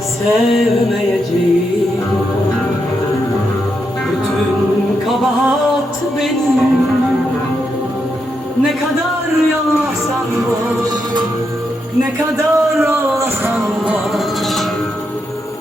sevmeyeceğim. Bütün kabahat benim. Ne kadar yallasan boş Ne kadar ağlasan boş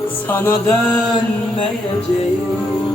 Sana dönmeyeceğim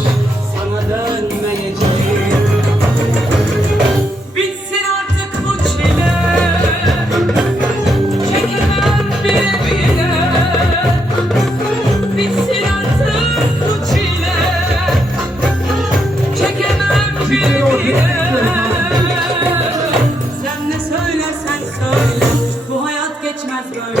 Sen ne söylersen söyle Bu hayat geçmez böyle.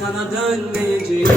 Sana dönmeyeceğim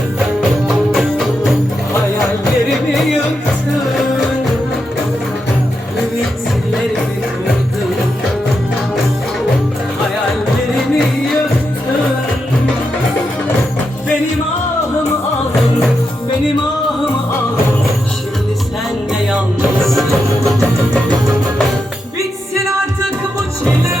Bitsin artık bu çile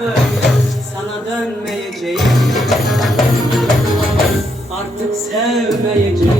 böyle Sana dönmeyeceğim Artık sevmeyeceğim